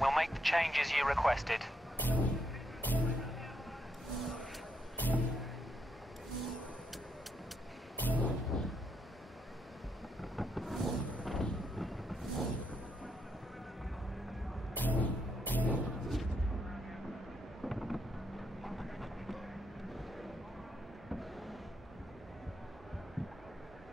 We'll make the changes you requested.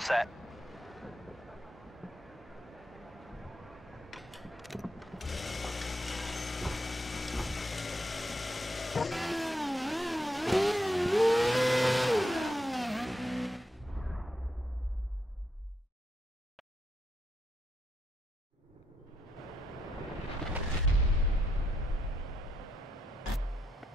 Set.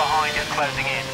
Behind is closing in.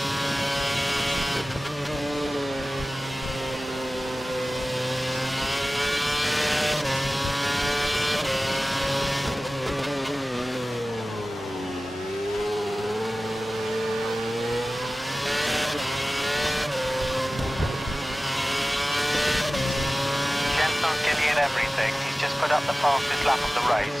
Everything. He's just put up the fastest lap of the race.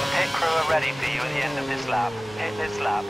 The pit crew are ready for you at the end of this lap. Pit this lap.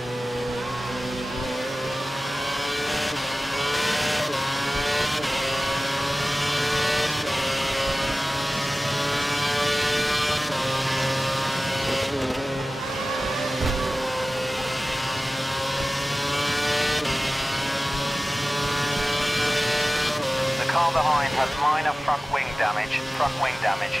The car behind has minor front wing damage. Front wing damage.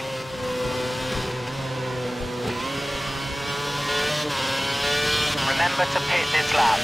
Remember to pit this lap.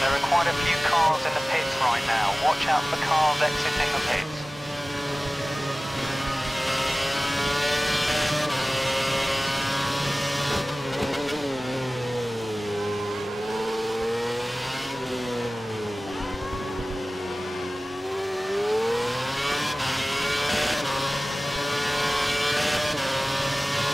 There are quite a few cars in the pits right now. Watch out for cars exiting the pits.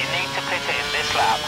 You need to pit it in this lap.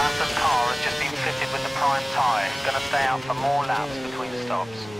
Massa's car has just been fitted with the prime tyre. Going to stay out for more laps between stops.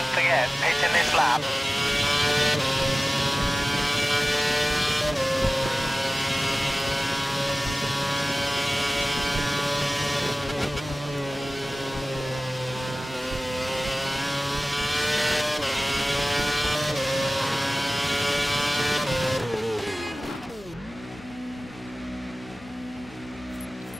Don't forget, pit in this lap.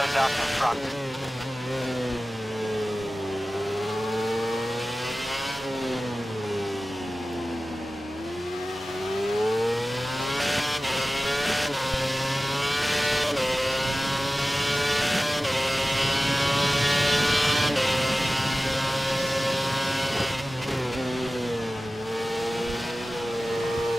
Maldonado's out in front.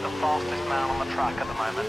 The fastest man on the track at the moment.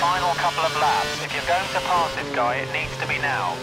Final couple of laps. If you're going to pass this guy, it needs to be now.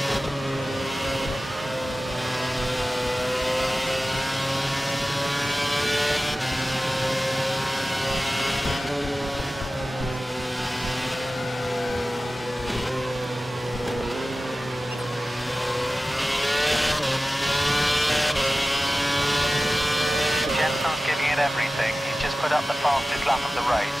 Jenson's giving it everything. He's just put up the fastest lap of the race.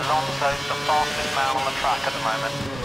Alonso's the fastest man on the track at the moment.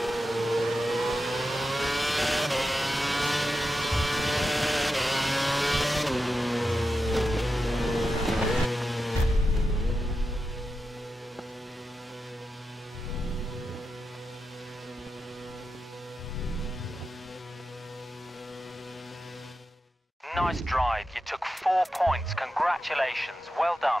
Nice drive. You took four points. Congratulations. Well done.